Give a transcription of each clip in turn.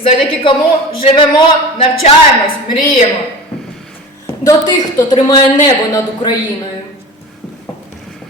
завдяки кому живемо, навчаємось, мріємо. До тих, хто тримає небо над Україною.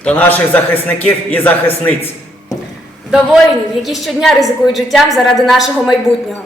До наших захисників і захисниць. До воїнів, які щодня ризикують життям заради нашого майбутнього.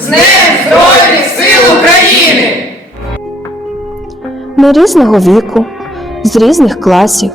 З Днем Збройних сил України! Ми різного віку, з різних класів,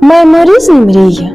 маємо різні мрії,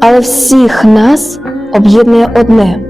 але всіх нас об'єднує одне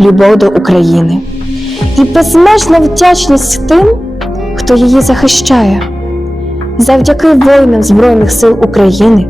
любов до України і безмежна вдячність тим, хто її захищає. Завдяки воїнам Збройних сил України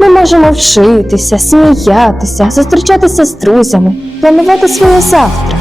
ми можемо вчитися, сміятися, зустрічатися з друзями, планувати своє завтра.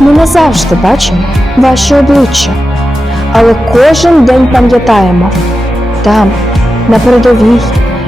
Ми не завжди бачимо ваші обличчя але кожен день пам'ятаємо, там, на передовій,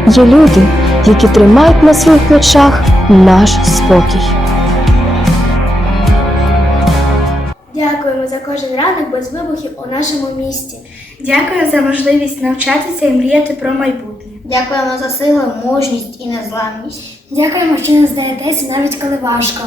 є люди, які тримають на своїх плечах наш спокій. Дякуємо за кожен ранок без вибухів у нашому місті. Дякую за можливість навчатися і мріяти про майбутнє. Дякуємо за силу, мужність і незламність. Дякуємо, що не здаєтеся навіть коли важко.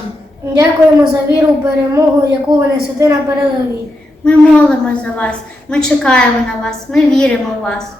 Дякуємо за віру в перемогу, яку ви несете на передовій. Ми молимо за вас, ми чекаємо на вас, ми віримо в вас.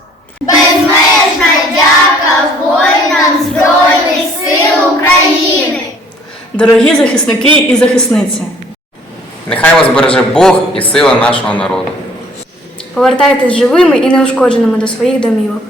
Безмежна дяка воїнам Збройних сил України! Дорогі захисники і захисниці, Нехай вас береже Бог і сила нашого народу. Повертайтесь живими і неушкодженими до своїх домівок.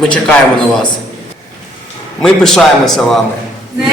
Ми чекаємо на вас. Ми пишаємося вами. Не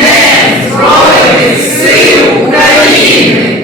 Збройних сил України!